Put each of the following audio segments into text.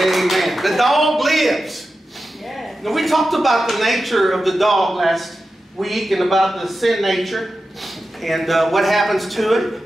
Amen. The dog lives. Yes. Now, we talked about the nature of the dog last week and about the sin nature and uh, what happens to it.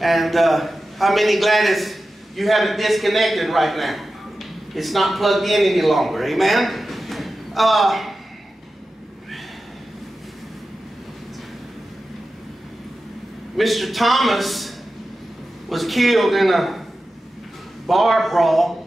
And uh, how many glad is you have it disconnected right now? It's not plugged in any longer. Amen? Uh, Mr. Thomas was killed in a bar brawl,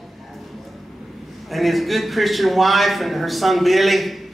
and his good Christian wife and her son Billy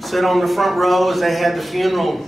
sat on the front row as they had the funeral.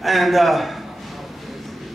And uh,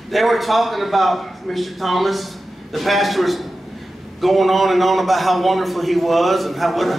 they were talking about Mr. Thomas. The pastor was going on and on about how wonderful he was and how what a,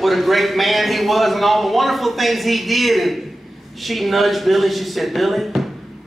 what a great man he was and all the wonderful things he did. And she nudged Billy. She said, Billy,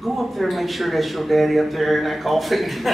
go up there and make sure that's your daddy up there in that coffin.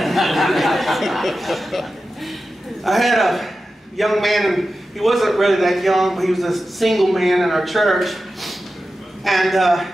I had a young man, and he wasn't really that young, but he was a single man in our church. And uh,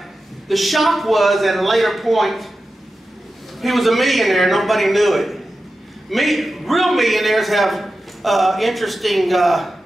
the shock was at a later point, he was a millionaire, nobody knew it. Me, real millionaires have uh, interesting uh,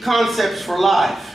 concepts for life.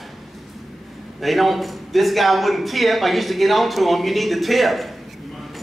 They don't, this guy wouldn't tip. I used to get on to him, you need to tip.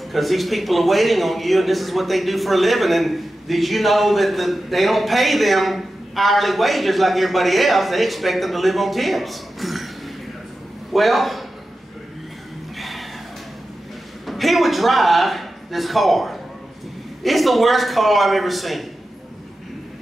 Because these people are waiting on you and this is what they do for a living. And did you know that the, they don't pay them hourly wages like everybody else? They expect them to live on tips. Well, he would drive this car. It's the worst car I've ever seen.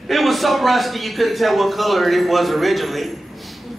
It was so rusty you couldn't tell what color it was originally.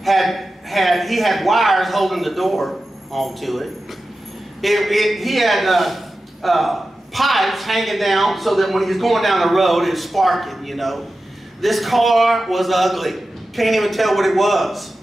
Had had he had wires holding the door onto it. It, it he had uh, uh, pipes hanging down so that when he was going down the road, it sparking. You know, this car was ugly. Can't even tell what it was.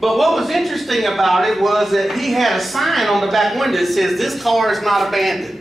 But what was interesting about it was that he had a sign on the back window that says, "This car is not abandoned."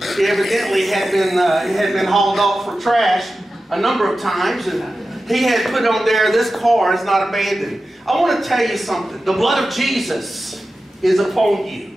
It evidently had been uh, it had been hauled off for trash a number of times, and he had put on there, "This car is not abandoned." I want to tell you something. The blood of Jesus is upon you.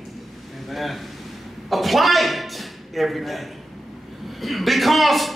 Amen. Apply it every day. Because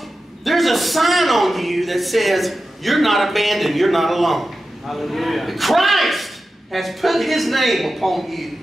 there's a sign on you that says you're not abandoned, you're not alone. Hallelujah. Christ has put his name upon you.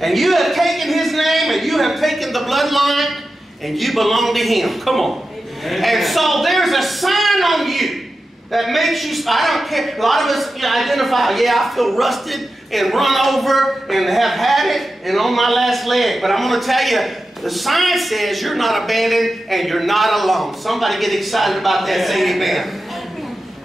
And you have taken his name and you have taken the bloodline and you belong to him. Come on. And so there's a sign on you that makes you, I don't care. A lot of us you know, identify, yeah, I feel rusted and run over and have had it and on my last leg. But I'm going to tell you, the sign says you're not abandoned and you're not alone. Somebody get excited about that. Say amen.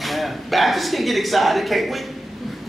Amen. Baptists can get excited, can't we?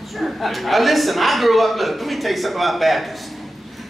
Sure. Now listen, I grew up, look, let me tell you something about Baptists.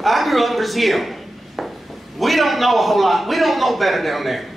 I grew up in Brazil. We don't know a whole lot. We don't know better down there.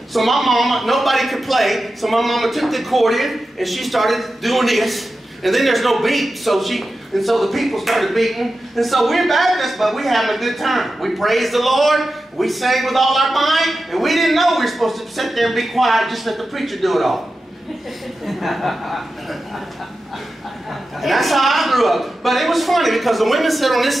So my mama, nobody could play, so my mama took the accordion and she started doing this. And then there's no beat, so she, and so the people started beating. And so we're Baptists, but we're having a good time. We praise the Lord, we sang with all our might, and we didn't know we were supposed to sit there and be quiet, just let the preacher do it all. And that's how I grew up. But it was funny because the women sit on this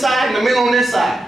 side and the men on this side.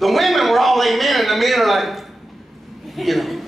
The women were all amen and the men are like, you know.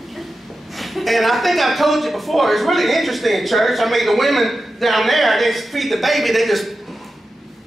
And I think I've told you before, it's really interesting in church. I mean, the women down there, they just feed the baby, they just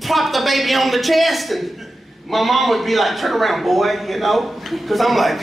plop the baby on the chest and my mom would be like, turn around, boy, you know? Because I'm like,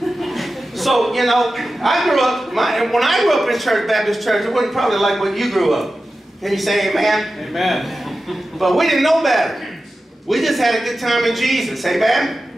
so, you know, I grew up, my, when I grew up in church, Baptist church, it wasn't probably like what you grew up. Can you say amen? Amen. But we didn't know better. We just had a good time in Jesus. Amen?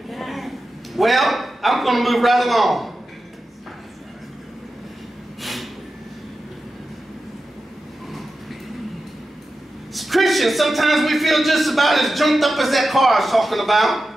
Well, I'm going to move right along. As Christians, sometimes we feel just about as jumped up as that car I was talking about.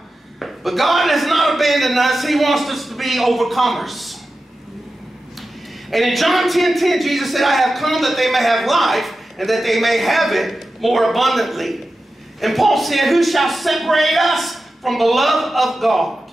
But God has not abandoned us. He wants us to be overcomers. And in John 10, 10, Jesus said, I have come that they may have life and that they may have it more abundantly. And Paul said, Who shall separate us from the love of God?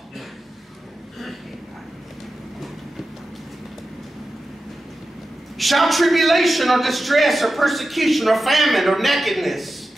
Shall tribulation or distress or persecution or famine or nakedness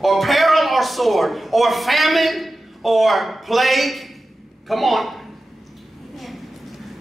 or peril or sword or famine or plague, come on,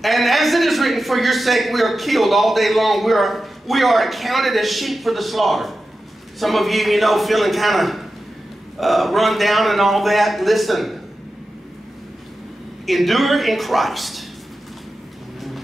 And as it is written, for your sake we are killed all day long. We are, we are accounted as sheep for the slaughter. Some of you, you know, feeling kind of uh, run down and all that. Listen. Endure in Christ.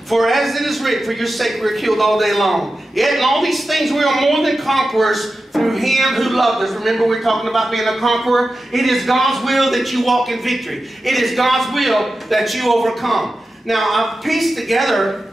For as it is written, for your sake we are killed all day long. Yet in all these things we are more than conquerors through him who loved us. Remember we're talking about being a conqueror? It is God's will that you walk in victory. It is God's will that you overcome. Now I've pieced together,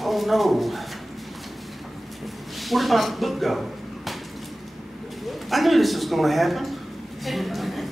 oh no. Where did my book go? I knew this was going to happen.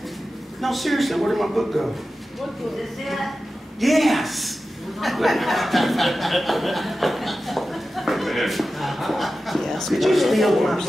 No, seriously, where did my book go? What book is that? Yes. Yes. Could you steal book?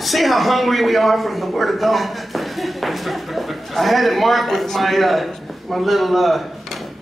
See how hungry we are from the Word of God? I had it marked with my, uh, my little uh,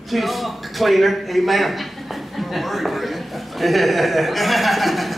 tooth cleaner. Amen.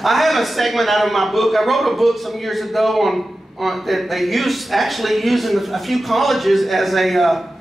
I have a segment out of my book. I wrote a book some years ago on, on that they use actually using a few colleges as a uh,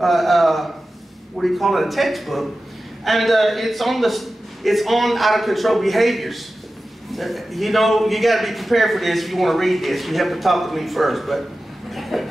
uh, uh, what do you call it a textbook, and uh, it's on the it's on out of control behaviors. Uh, You know you got to be prepared for this if you want to read this. You have to talk to me first, but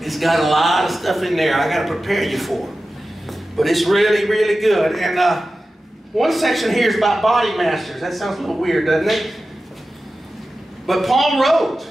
it's got a lot of stuff in there. I got to prepare you for. But it's really really good and. Uh, one section here is about body masters. That sounds a little weird, doesn't it? But Paul wrote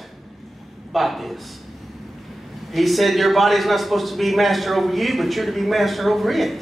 about this. He said, Your body is not supposed to be master over you, but you're to be master over it.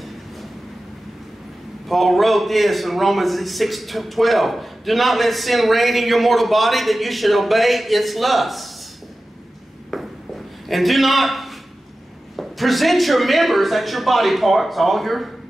Paul wrote this in Romans 6 12. Do not let sin reign in your mortal body that you should obey its lusts. And do not present your members, that's your body parts, all your,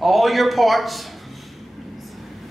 all your parts,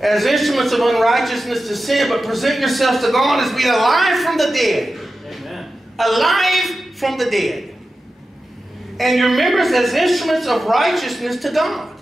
as instruments of unrighteousness to sin, but present yourselves to God as being alive from the dead. Amen. Alive from the dead. And your members as instruments of righteousness to God.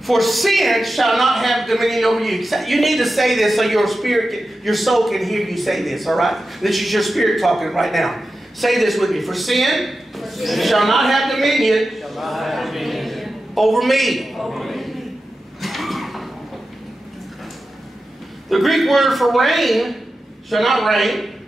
For sin shall not have dominion over you. You need to say this so your spirit, can, your soul can hear you say this, all right? This is your spirit talking right now. Say this with me. For sin, shall not have dominion, over me. The Greek word for reign shall not reign.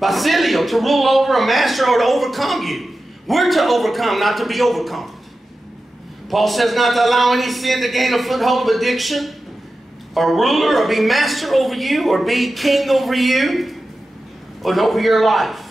Basilio, to rule over a master or to overcome you. We're to overcome, not to be overcome. Paul says not to allow any sin to gain a foothold of addiction, or ruler, or be master over you, or be king over you, or over your life.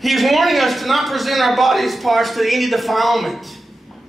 He's warning us to not present our bodies parts to any defilement,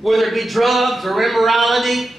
whether it be drugs or immorality,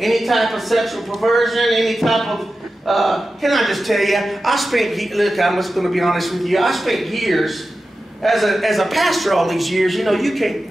any type of sexual perversion, any type of, uh, can I just tell you, I spent, look, I'm just going to be honest with you, I spent years, as a, as a pastor all these years, you know, you can't,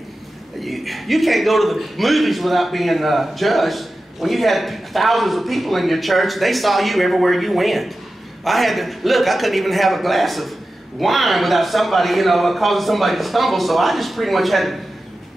you, you can't go to the movies without being uh, judged. When you had thousands of people in your church, they saw you everywhere you went. I had to, look, I couldn't even have a glass of wine without somebody, you know, causing somebody to stumble, so I just pretty much had,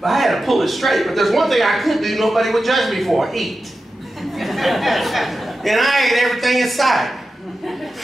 I had to pull it straight. But there's one thing I could do nobody would judge me for, eat. and I ate everything in sight.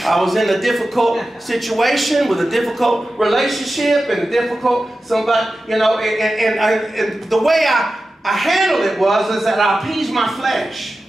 I was in a difficult situation with a difficult relationship and a difficult somebody, you know, and, and, I, and the way I, I handled it was is that I appeased my flesh.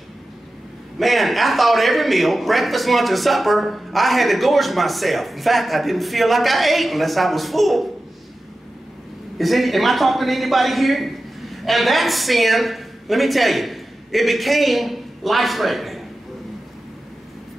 Man, I thought every meal, breakfast, lunch, and supper, I had to gorge myself. In fact, I didn't feel like I ate unless I was full. Is any, am I talking to anybody here? And that sin, let me tell you, it became life-threatening.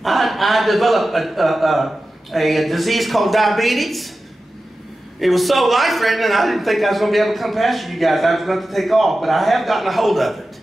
I, I developed a, a, a, disease called diabetes. It was so life-threatening, I didn't think I was going to be able to come past you guys. I was going to take off, but I have gotten a hold of it.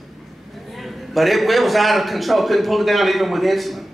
But it, it was out of control. Couldn't pull it down even with insulin.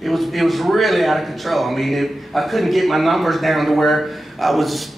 It was, it was really out of control. I mean, it, I couldn't get my numbers down to where I was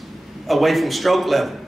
away from stroke level.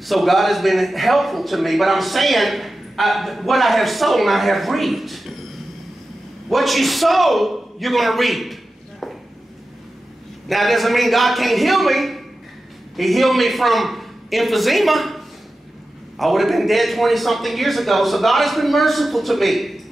So God has been helpful to me. But I'm saying, I, what I have sown, I have reaped. What you sow, you're going to reap. Now, it doesn't mean God can't heal me. He healed me from emphysema. I would have been dead 20 something years ago. So God has been merciful to me.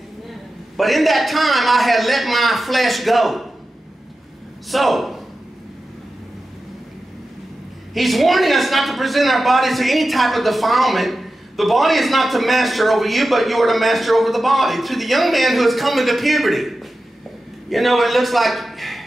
But in that time, I had let my flesh go. So, He's warning us not to present our bodies to any type of defilement. The body is not to master over you, but you are to master over the body. To the young man who has come into puberty, you know, it looks like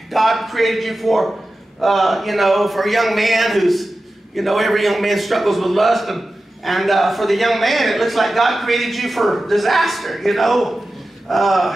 God created you for, uh, you know, for a young man who's, you know, every young man struggles with lust. And, and uh, for the young man, it looks like God created you for disaster, you know. Uh,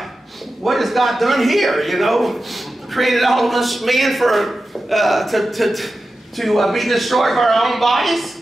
what has God done here, you know? Created all of us men for, uh, to, to, to uh, be destroyed by our own bodies.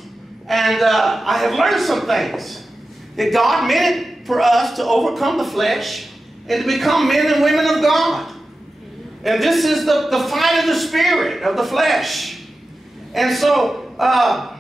And uh, I have learned some things. That God meant for us to overcome the flesh and to become men and women of God. And this is the, the fight of the spirit, of the flesh. And so, uh,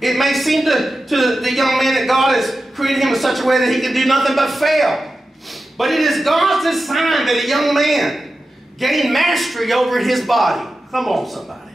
it may seem to, to the young man that God has created him in such a way that he can do nothing but fail. But it is God's design that a young man gain mastery over his body. Come on, somebody.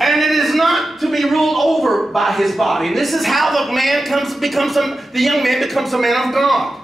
And it is not to be ruled over by his body. And this is how the man comes becomes a, the young man becomes a man of God.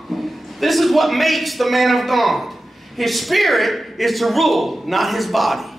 This is what makes the man of God. His spirit is to rule, not his body.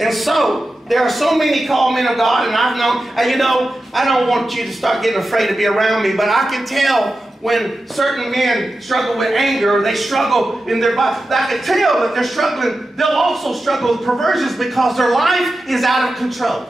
And so, there are so many called men of God, and I've known, and you know, I don't want you to start getting afraid to be around me, but I can tell when certain men struggle with anger or they struggle in their body, I can tell that they're struggling. They'll also struggle with perversions because their life is out of control.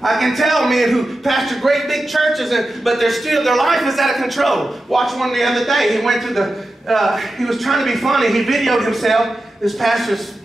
I can tell men who pastor great big churches, and, but they're still their life is out of control. Watch one the other day. He went to the. Uh, he was trying to be funny. He videoed himself. This pastor's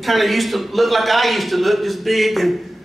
kind of used to look like I used to look, just big, and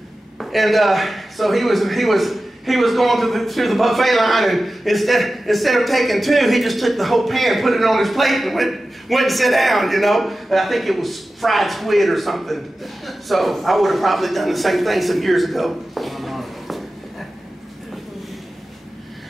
and uh, so he was he was he was going through the, the buffet line, and instead instead of taking two, he just took the whole pan, put it on his plate, and went went to sit down. You know, and I think it was fried squid or something. So I would have probably done the same thing some years ago.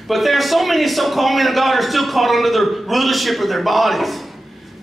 But there are so many so-called men of God are still caught under the rulership of their bodies.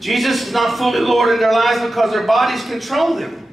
Jesus is not fully Lord in their lives because their bodies control them.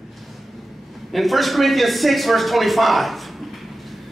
In 1 Corinthians 6, verse 25,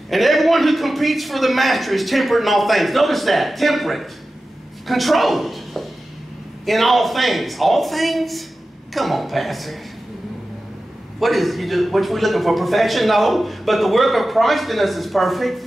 and everyone who competes for the master is temperate in all things. Notice that. Temperate. Controlled. In all things. All things? Come on, Pastor. What is you do, what we looking for? Perfection? No. But the work of Christ in us is perfect.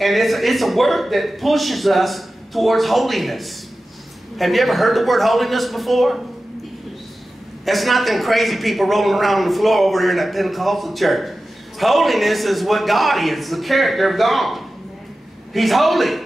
And it's, it's a work that pushes us towards holiness. Have you ever heard the word holiness before? That's not them crazy people rolling around on the floor over here in that Pentecostal church. Holiness is what God is, the character of God. He's holy.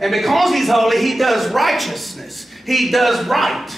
And because he's holy, he does righteousness. He does right.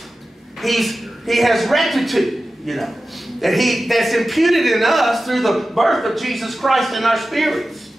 He's, he has rectitude, you know, that he, that's imputed in us through the birth of Jesus Christ in our spirits.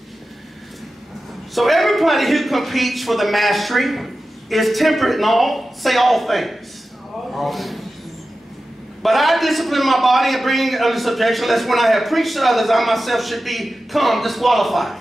So everybody who competes for the mastery is temperate in all, say all things. All things. But I my body and bring it under subjection, lest when I have preached to others, I myself should become disqualified.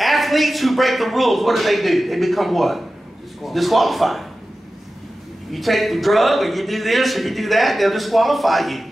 Athletes who break the rules, what do they do? They become what? Disqualified. disqualified. You take the drug, or you do this, or you do that, they'll disqualify you.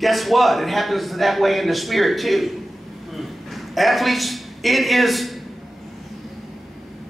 Guess what? It happens that way in the spirit too. Hmm. Athletes, it is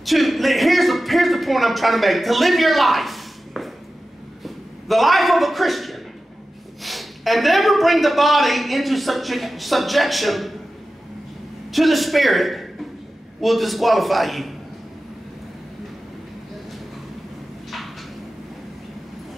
to, here's the, here's the point I'm trying to make. To live your life, the life of a Christian, and never bring the body into subject, subjection to the spirit will disqualify you.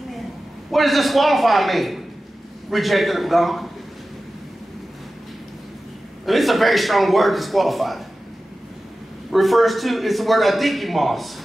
Amen. What does disqualify mean? Rejected of God. It's a very strong word, disqualified. Refers to, it's the word adikimos.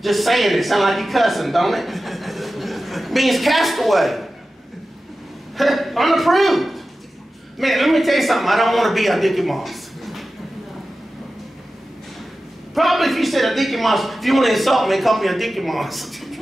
Just saying it, sound like you're cussing, don't it? means castaway. Unapproved. Man, let me tell you something. I don't want to be a Dickie Moss. Probably if you said a Dickie Moss, if you want to insult me, call me a Dickie Moss.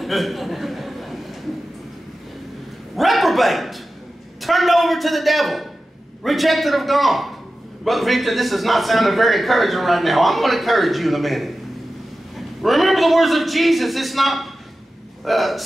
Reprobate. Turned over to the devil. Rejected of God. Brother Victor, this is not sounding very encouraging right now. I'm going to encourage you in a minute. Remember the words of Jesus. It's not... Uh,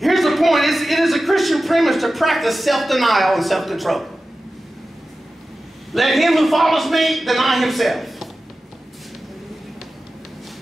Here's the point. It is a Christian premise to practice self-denial and self-control. Let him who follows me deny himself.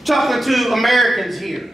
Talking to Americans here.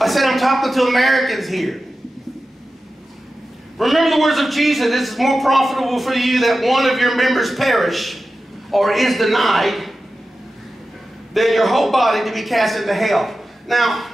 I said I'm talking to Americans here. Remember the words of Jesus it is more profitable for you that one of your members perish or is denied than your whole body to be cast into hell. Now,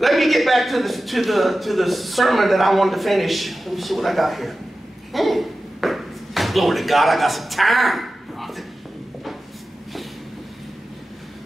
let me get back to the, to the, to the sermon that I wanted to finish. Let me see what I got here. Hmm. Glory to God, I got some time.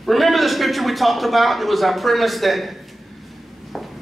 Remember the scripture we talked about? It was our premise that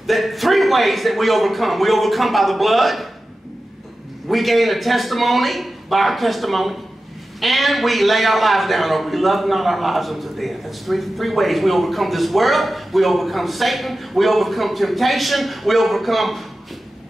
that three ways that we overcome. We overcome by the blood, we gain a testimony by our testimony, and we lay our lives down, or we love not our lives unto death. That's three, three ways we overcome this world, we overcome Satan, we overcome temptation, we overcome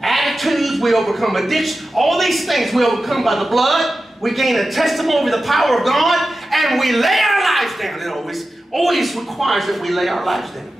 attitudes, we overcome addiction. All these things we overcome by the blood, we gain a testimony of the power of God, and we lay our lives down. It always, always requires that we lay our lives down.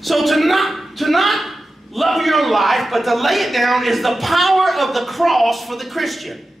So to not, to not love your life, but to lay it down is the power of the cross for the Christian.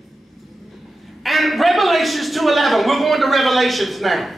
And Revelations 2.11, we're going to Revelations now.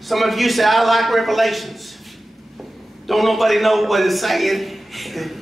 Some of you say, I like Revelations. Don't nobody know what it's saying.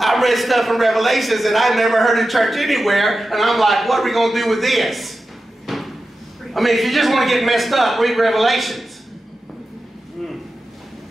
I read stuff in Revelations that I never heard in church anywhere, and I'm like, what are we going to do with this? I mean, if you just want to get messed up, read Revelations.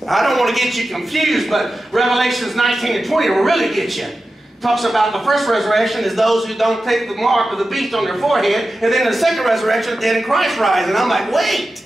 I don't want to get you confused, but Revelations 19 and 20 will really get you. Talks about the first resurrection is those who don't take the mark of the beast on their forehead, and then the second resurrection, dead in Christ rise. And I'm like, wait,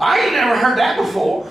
I ain't never heard that before.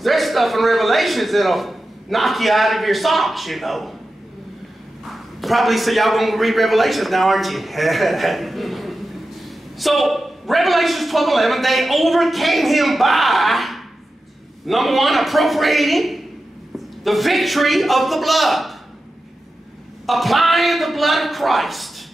There's stuff in Revelations that'll knock you out of your socks, you know. Probably so y'all gonna read Revelations now, aren't you? so Revelations 12, 11, they overcame him by Number one, appropriating the victory of the blood. Applying the blood of Christ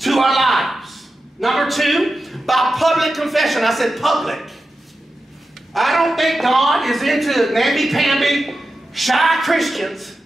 to our lives. Number two, by public confession. I said public. I don't think God is into namby-pamby, shy Christians.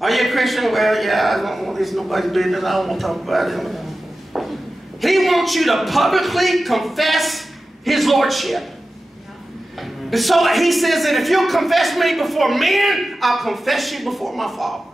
Are you a Christian? Well, yeah, I don't want this nobody's business. I don't want to talk about it. He wants you to publicly confess his lordship. And so he says that if you'll confess me before men, I'll confess you before my Father.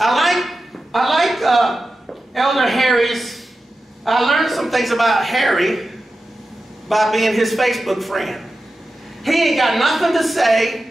I like, I like uh, Elder Harry's, I learned some things about Harry by being his Facebook friend. He ain't got nothing to say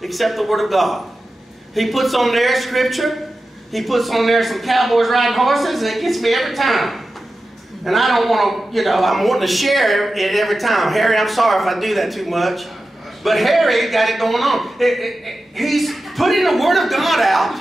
except the Word of God. He puts on there scripture. He puts on there some cowboys riding horses, and it gets me every time. And I don't want to, you know, I'm wanting to share it every time. Harry, I'm sorry if I do that too much. But Harry got it going on. It, it, it, he's putting the Word of God out.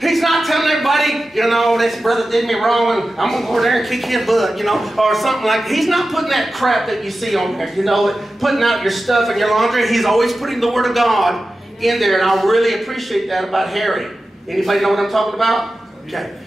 He's not telling everybody, you know, this brother did me wrong and I'm going to go there and kick his butt, you know, or something like He's not putting that crap that you see on there, you know, putting out your stuff and your laundry. He's always putting the Word of God in there, and I really appreciate that about Harry. Anybody know what I'm talking about? Okay.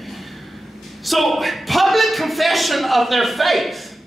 So, public confession of their faith,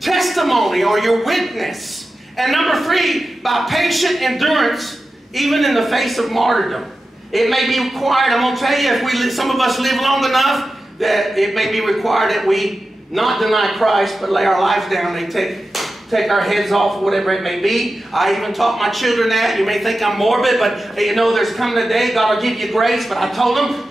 testimony or your witness. And number three, by patient endurance, even in the face of martyrdom. It may be required, I'm going to tell you, if we some of us live long enough, that it may be required that we not deny Christ, but lay our lives down. They take take our heads off, whatever it may be. I even taught my children that. You may think I'm morbid, but you know, there's coming a day God will give you grace. But I told them,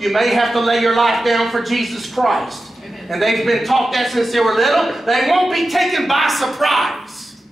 you may have to lay your life down for Jesus Christ. Amen. And they've been taught that since they were little. They won't be taken by surprise.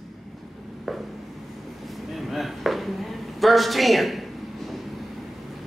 Amen. Verse 10.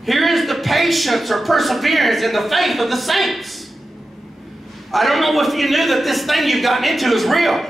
Here is the patience or perseverance in the faith of the saints. I don't know if you knew that this thing you've gotten into is real.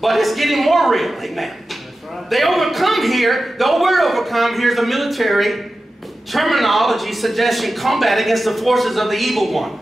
But it's getting more real, amen. Right. They overcome here, the word overcome here is a military terminology suggesting combat against the forces of the evil one.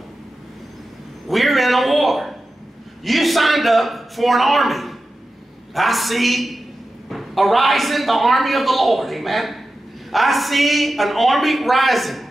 We're in a war. You signed up for an army. I see arising the army of the Lord, amen. I see an army rising.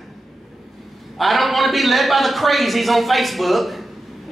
I don't want to be led by the crazies on Facebook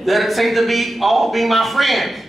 that seem to be all be my friends.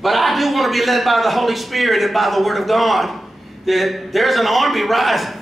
But I do want to be led by the Holy Spirit and by the Word of God. That there's an army rising.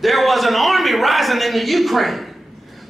There was an army rising in the Ukraine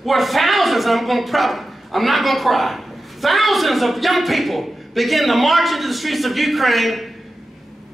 where thousands, I'm going to probably, I'm not going to cry, thousands of young people begin to march into the streets of Ukraine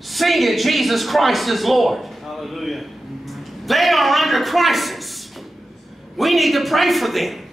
singing Jesus Christ is Lord. They are under crisis. We need to pray for them.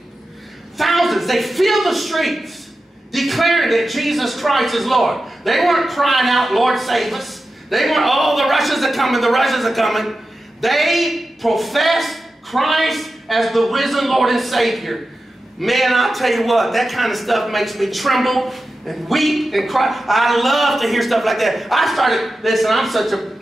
Thousands, they fill the streets declaring that Jesus Christ is Lord. They weren't crying out, Lord, save us. They weren't, oh, the Russians are coming, the Russians are coming. They profess Christ as the risen Lord and Savior. Man, I'll tell you what, that kind of stuff makes me tremble and weep and cry. I love to hear stuff like that. I started, listen, I'm such a,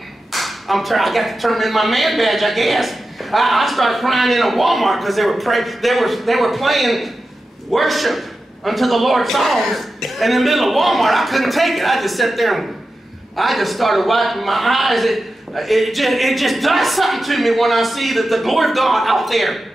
I'm I got to turn in my man badge, I guess. I, I started crying in a Walmart because they were praying, they were, they were playing worship unto the Lord songs. And in the middle of Walmart, I couldn't take it. I just sat there and I just started wiping my eyes. It, it, just, it just does something to me when I see that the glory of God out there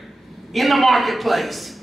in the marketplace.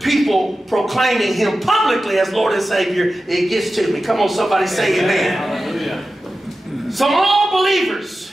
People proclaiming Him publicly as Lord and Savior. It gets to me. Come on, somebody say amen. Hallelujah. So all believers,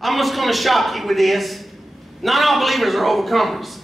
I'm just going to shock you with this. Not all believers are overcomers.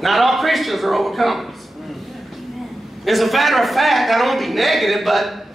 Not all Christians are overcomers. As a matter of fact, I don't want to be negative, but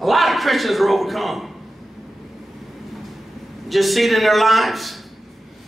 a lot of Christians are overcome. Just see it in their lives.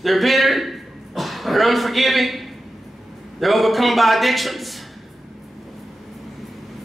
They're bitter, they're unforgiving, they're overcome by addictions.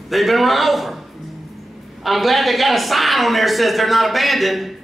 They've been run over. I'm glad they got a sign on there that says they're not abandoned.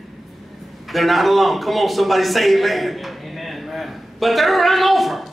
They're not alone. Come on, somebody say amen. Amen. Amen. But they're run over.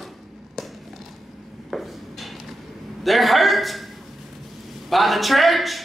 They're hurt by the church.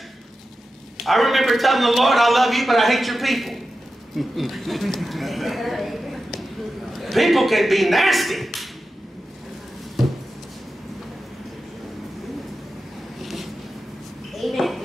I remember telling the Lord, I love you, but I hate your people. people can be nasty. Amen.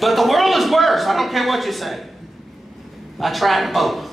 But the world is worse. I don't care what you say. I tried both.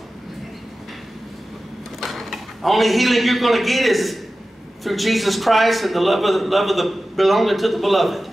Only healing you're going to get is through Jesus Christ and the love of the, love of the belonging to the beloved.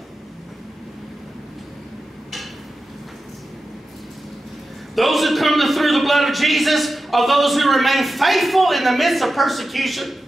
Those who come to, through the blood of Jesus are those who remain faithful in the midst of persecution,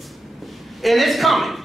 and it's coming.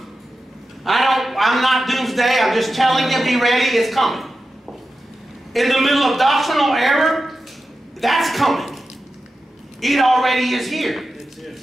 I don't. I'm not doomsday. I'm just telling you, be ready. It's coming. In the middle of doctrinal error, that's coming. It already is here. It's it.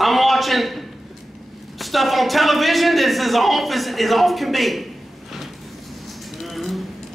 I'm watching stuff on television that's as off as, as off can be.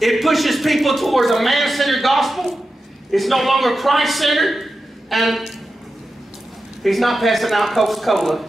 It pushes people towards a man-centered gospel. It's no longer Christ-centered. And he's not passing out Coca-Cola.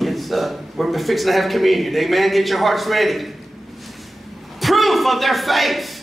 It's, uh, we're fixing to have communion. Amen. Get your hearts ready. Proof of their faith.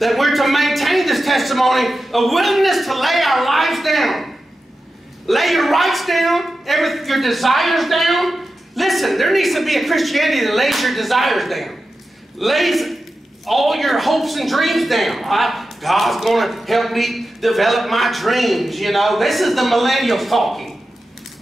That we're to maintain this testimony, a willingness to lay our lives down. Lay your rights down, every, your desires down. Listen, there needs to be a Christianity that lays your desires down. Lays all your hopes and dreams down. I, God's going to help me develop my dreams, you know. This is the millennials talking.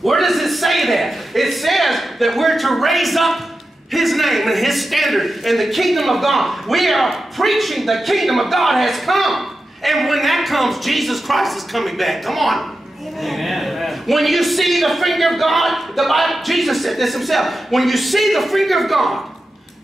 Where does it say that? It says that we're to raise up His name and His standard in the kingdom of God. We are preaching the kingdom of God has come. And when that comes, Jesus Christ is coming back. Come on. Amen. Amen. When you see the finger of God, the Bible, Jesus said this himself. When you see the finger of God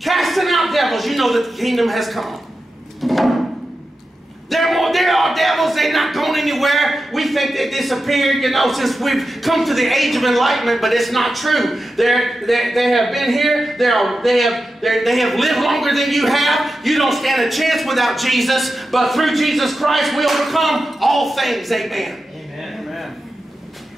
casting out devils, you know that the kingdom has come. There, more, there are devils, they're not going anywhere. We think they disappeared, you know, since we've come to the age of enlightenment, but it's not true. They're, they're, they have been here, they, are, they, have, they're, they have lived longer than you have. You don't stand a chance without Jesus, but through Jesus Christ we overcome all things. Amen. Amen. Amen.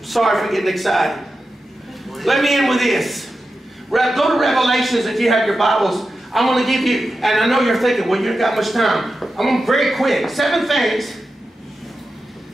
Sorry for getting excited. Let me end with this. Go to Revelations if you have your Bibles. I'm going to give you, and I know you're thinking, well, you ain't got much time. I'm going to very quick. Seven things,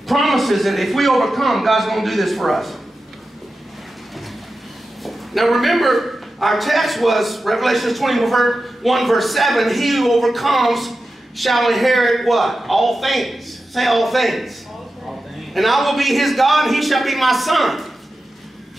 promises that if we overcome, God's going to do this for us. Now remember, our text was Revelation 21, verse 7. He who overcomes shall inherit what? All things. Say all things. All things. And I will be his God, and he shall be my son.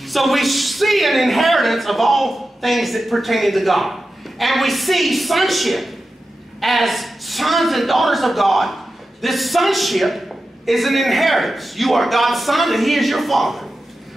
So we see an inheritance of all things that pertain to God. And we see sonship as sons and daughters of God. This sonship is an inheritance. You are God's son, and he is your father.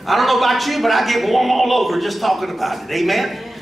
I don't know about you, but I get warm all over just talking about it. Amen?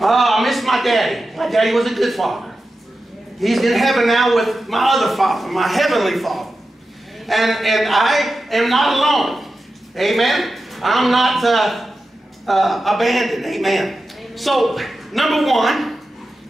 Oh, I miss my daddy. My daddy was a good father. He's in heaven now with my other father, my heavenly father. And, and I am not alone. Amen. I'm not uh, uh, abandoned. Amen. So, number one,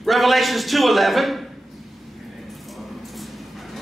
Revelations 2.11.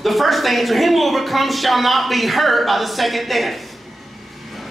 The first thing, to him who overcomes shall not be hurt by the second death.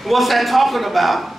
What's that talking about?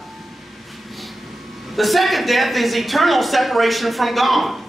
The second death is eternal separation from God.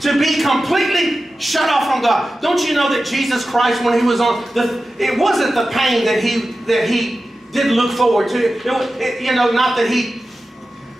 To be completely shut off from God. Don't you know that Jesus Christ, when he was on the, it wasn't the pain that he that he did look forward to. It, it, you know, not that he.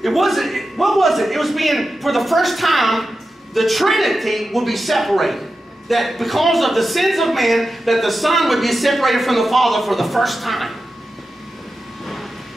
It wasn't. It, what was it? It was being for the first time, the Trinity would be separated. That because of the sins of man, that the Son would be separated from the Father for the first time.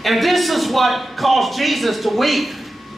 And this is what caused Jesus to weep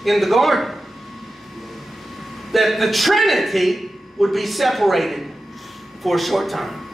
in the garden. That the Trinity would be separated for a short time.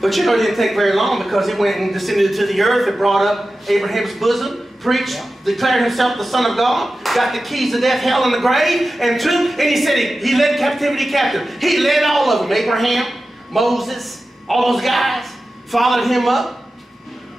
But you know, it didn't take very long because he went and descended to the earth and brought up Abraham's bosom, preached, declared himself the Son of God, got the keys of death, hell, and the grave, and took, and he said he, he led captivity captive. He led all of them, Abraham, Moses, all those guys, followed him up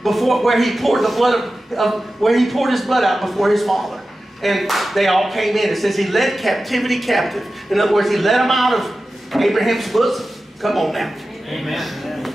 before where he poured the blood of, of where he poured his blood out before his father. And they all came in. It says he led captivity captive. In other words, he led them out of Abraham's bosom. Come on now. Amen.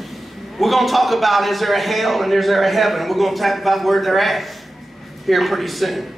We're going to talk about is there a hell and is there a heaven. And we're going to talk about where they're at here pretty soon.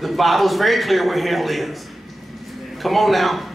The Bible's very clear where hell is. Come on now.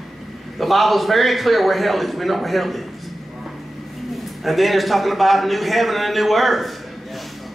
The Bible's very clear where hell is. We know where hell is. And then it's talking about a new heaven and a new earth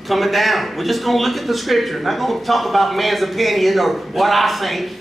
coming down. We're just going to look at the scripture. Not going to talk about man's opinion or what I think.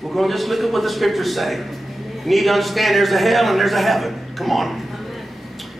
We're going to just look at what the scriptures say. You need to understand there's a hell and there's a heaven. Come on.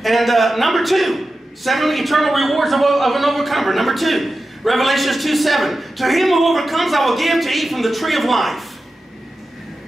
And uh, number two, seven eternal rewards of, of an overcomer. Number two, Revelations 2 7. To him who overcomes, I will give to eat from the tree of life.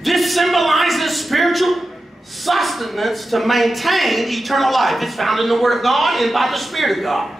This symbolizes spiritual sustenance to maintain eternal life. It's found in the Word of God and by the Spirit of God.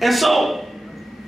And so,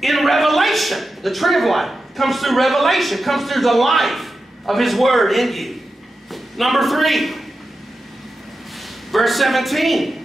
in Revelation, the tree of life comes through revelation, comes through the life of His Word in you. Number three, verse 17.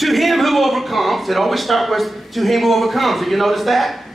To him who overcomes, it always starts with to him who overcomes. Did you notice that?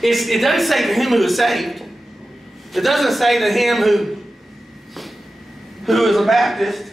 It's, it doesn't say to him who is saved. It doesn't say to him who, who is a Baptist.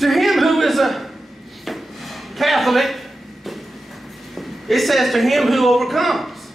To him who is a Catholic, it says to him who overcomes.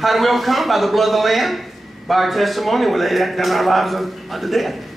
How do we overcome? By the blood of the Lamb, by our testimony, we lay down our lives unto death.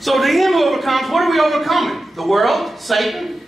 So to him who overcomes, what are we overcoming? The world, Satan,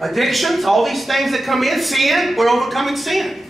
addictions, all these things that come in, sin, we're overcoming sin.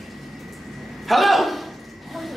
Hello?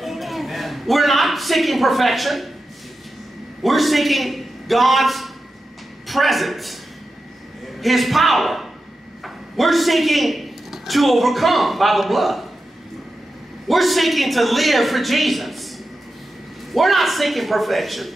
Amen. We're not seeking perfection. We're seeking God's presence, His power. We're seeking to overcome by the blood. We're seeking to live for Jesus. We're not seeking perfection.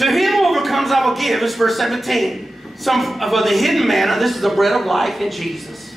To him who overcomes, I will give, is verse 17, some of the hidden manna, this is the bread of life in Jesus,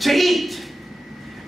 to eat.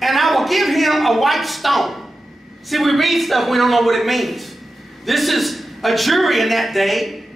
And I will give him a white stone. See, we read stuff, we don't know what it means. This is a jury in that day.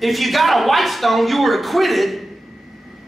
If you got a white stone, you were acquitted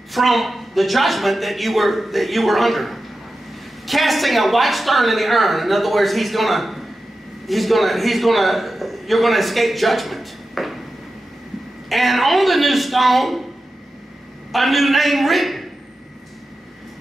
from the judgment that you were, that you were under. Casting a white stone in the urn. In other words, he's gonna, he's gonna, he's gonna, you're gonna escape judgment. And on the new stone, a new name written.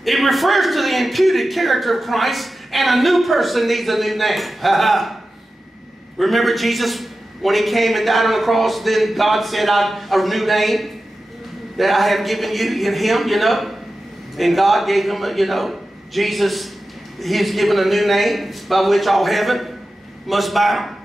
It refers to the imputed character of Christ, and a new person needs a new name. Remember Jesus, when he came and died on the cross, then God said, a new name that I have given you in him, you know? And God gave him, a, you know, Jesus, he's given a new name by which all heaven must bow.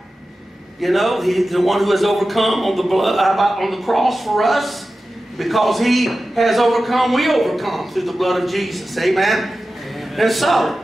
You know, he's the one who has overcome on the blood uh, on the cross for us. Because he has overcome, we overcome through the blood of Jesus. Amen. Amen. And so,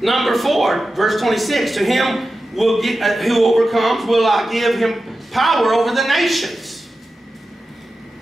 number four, verse 26, to him will get, uh, who overcomes will I give him power over the nations.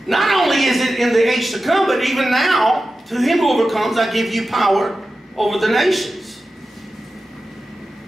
Not only is it in the age to come, but even now, to him who overcomes, I give you power over the nations.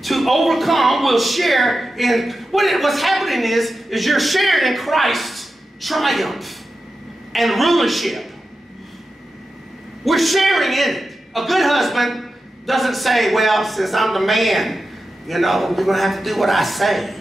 To overcome will share in what it, what's happening is is you're sharing in Christ's triumph and rulership. We're sharing in it. A good husband doesn't say, "Well, since I'm the man, you know, you're going to have to do what I say."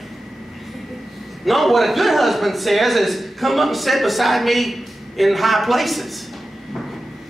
No, what a good husband says is, "Come up and sit beside me in high places."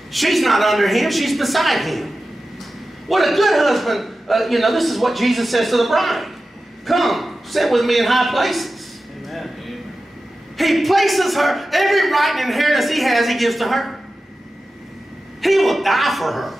She's not under him; she's beside him. What a good husband, uh, you know, this is what Jesus says to the bride. Come, sit with me in high places. Amen. He places her, every right and inheritance he has, he gives to her. He will die for her.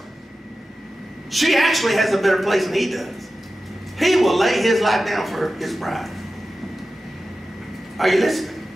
She actually has a better place than he does. He will lay his life down for his bride. Are you listening?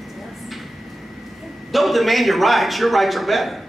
Don't demand your rights, your rights are better.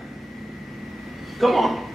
Come on.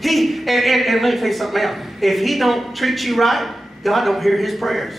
He and, and, and let me tell you something else. If he don't treat you right, God don't hear his prayers.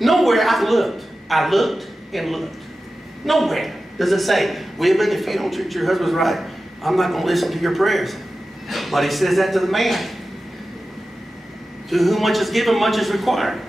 Nowhere I've looked. I looked and looked. Nowhere does it say, women, if you don't treat your husbands right, I'm not going to listen to your prayers. But he says that to the man. To whom much is given, much is required.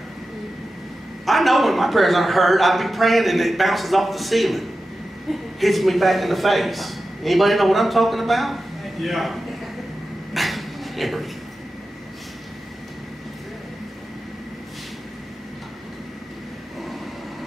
I know when my prayers aren't heard, I'd be praying and it bounces off the ceiling. Hits me back in the face. Anybody know what I'm talking about? Yeah. Harry.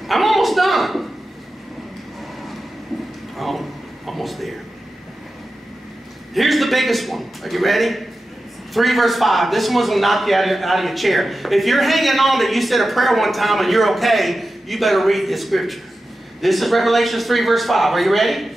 I'm almost done. Oh, almost there. Here's the biggest one. Are you ready? 3 verse 5. This one's going to knock you out of, out of your chair. If you're hanging on that you said a prayer one time and you're okay, you better read this scripture. This is Revelations 3 verse 5. Are you ready?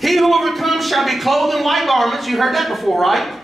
He who overcomes shall be clothed in white garments. You heard that before, right?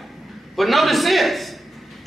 But notice this.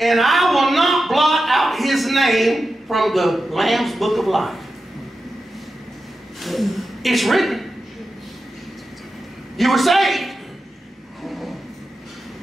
And I will not blot out his name from the Lamb's book of life. It's written. You were saved.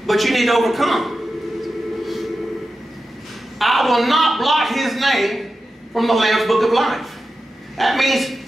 But you need to overcome. I will not blot his name from the Lamb's book of life. That means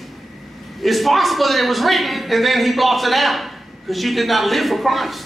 it's possible that it was written and then he blots it out because you did not live for Christ.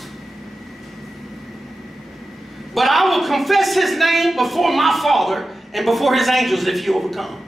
But I will confess his name before my Father and before his angels if you overcome.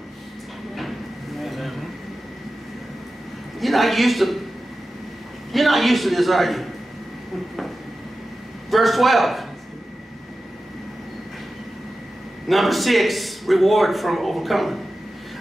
Amen. You're not used to you're not used to this, are you? Verse 12. Number six, reward from overcoming.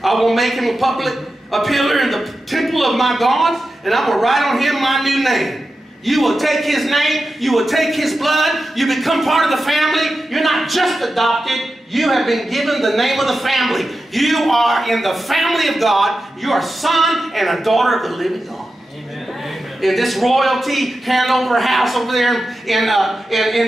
I will make him a public a pillar in the temple of my God, and I will write on him my new name. You will take his name, you will take his blood, you become part of the family. You're not just adopted, you have been given the name of the family. You are in the family of God. You are a son and a daughter of the living God. Amen. Amen. In this royalty Hanover house over there in, uh, in, in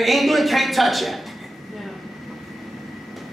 England can't touch it.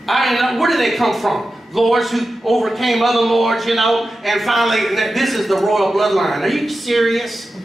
I don't know, where did they come from? Lords who overcame other lords, you know, and finally, this is the royal bloodline. Are you serious?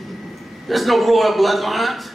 There's no royal bloodlines.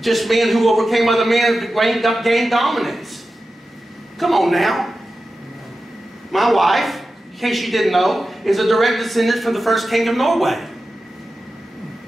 Just men who overcame other men gained, gained dominance. Come on now. My wife, in case you didn't know, is a direct descendant from the first king of Norway.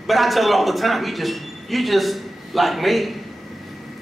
But I tell her all the time, you just, you just like me.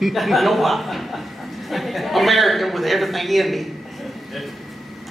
I know why. American with everything in me.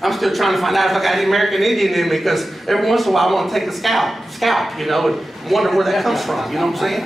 I'm still trying to find out if I got any American Indian in me because every once in a while I want to take a scalp, scalp, you know, and wonder where that comes from. You know what I'm saying?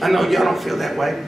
I know y'all don't feel that way.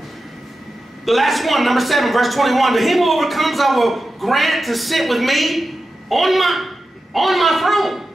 The last one, number seven, verse 21. To him who overcomes, I will grant to sit with me on my on my throne.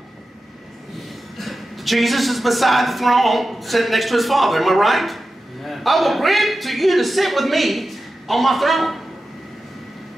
Jesus is beside the throne, sitting next to his Father. Am I right? Amen. I will grant to you to sit with me on my throne,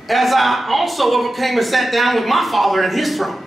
as I also overcame and sat down with my Father in his throne.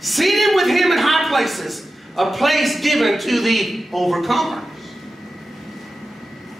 Seated with him in high places, a place given to the overcomer.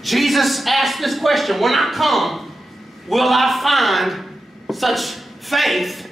Jesus asked this question When I come, will I find such faith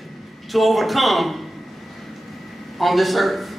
to overcome on this earth?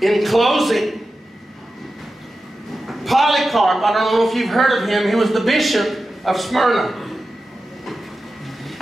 In closing, Polycarp, I don't know if you've heard of him, he was the bishop of Smyrna.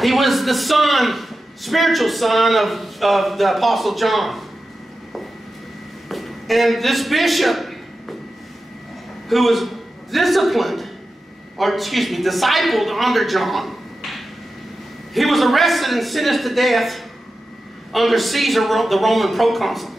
He was the son, spiritual son of, of the Apostle John. And this bishop, who was disciplined, or excuse me, discipled under John, he was arrested and sentenced to death under Caesar, the Roman proconsul.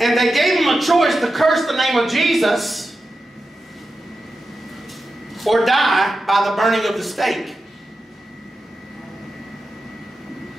And they gave him a choice to curse the name of Jesus or die by the burning of the stake.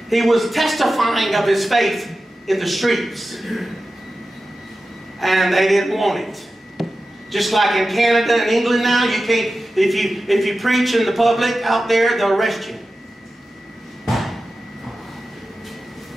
He was testifying of his faith in the streets. And they didn't want it. Just like in Canada and England now, you can't, if you, if you preach in the public out there, they'll arrest you.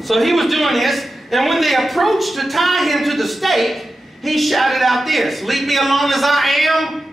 So he was doing this, and when they approached to tie him to the stake, he shouted out this, Leave me alone as I am.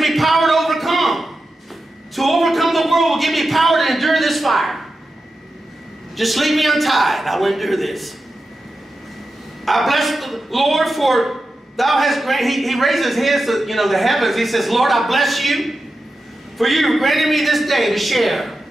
Me power to overcome. To overcome the world will give me power to endure this fire. Just leave me untied. I will endure this. I bless the Lord for thou hast granted, he, he raises his, you know, the heavens. He says, Lord, I bless you for you granted me this day to share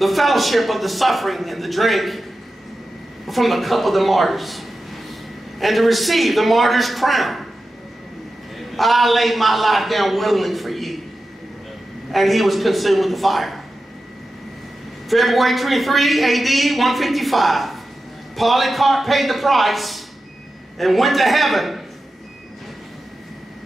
the fellowship of the suffering and the drink from the cup of the martyrs, and to receive the martyr's crown. I laid my life down willingly for you. And he was consumed with the fire. February 23, AD 155. Polycarp paid the price and went to heaven.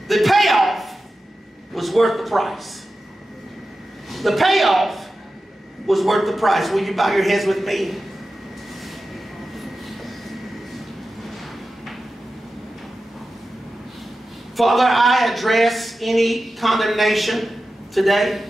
The payoff was worth the price. The payoff was worth the price. Will you bow your heads with me? Father, I address any condemnation today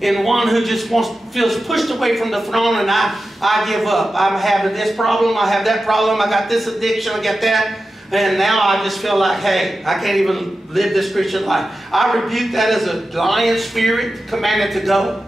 in one who just wants feels pushed away from the throne and I, I give up. I'm having this problem, I have that problem, I got this addiction, I got that. And now I just feel like, hey, I can't even live this Christian life. I rebuke that as a lion spirit, commanded to go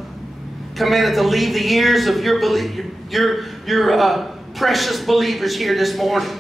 commanded to leave the ears of your, your, your uh, precious believers here this morning.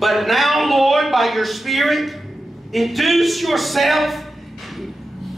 But now, Lord, by your Spirit, induce yourself,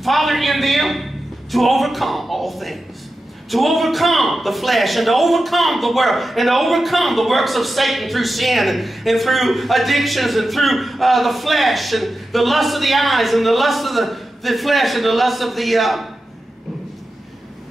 Father, in them to overcome all things. To overcome the flesh and to overcome the world and to overcome the works of Satan through sin and, and through addictions and through uh, the flesh and the lust of the eyes and the lust of the, the flesh and the lust of the uh,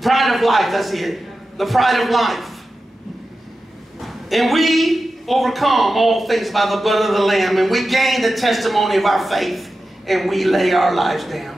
Pride of life, that's it. The pride of life. And we overcome all things by the blood of the Lamb, and we gain the testimony of our faith, and we lay our lives down.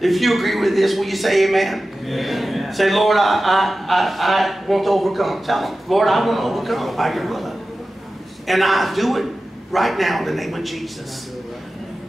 If you agree with this, will you say amen? amen. Say, Lord, I, I, I, I want to overcome. Tell him, Lord, I want to overcome by your blood. And I do it right now in the name of Jesus.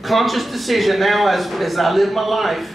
Conscious decision now as, as I live my life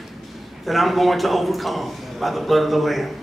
that I'm going to overcome by the blood of the Lamb.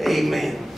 Amen.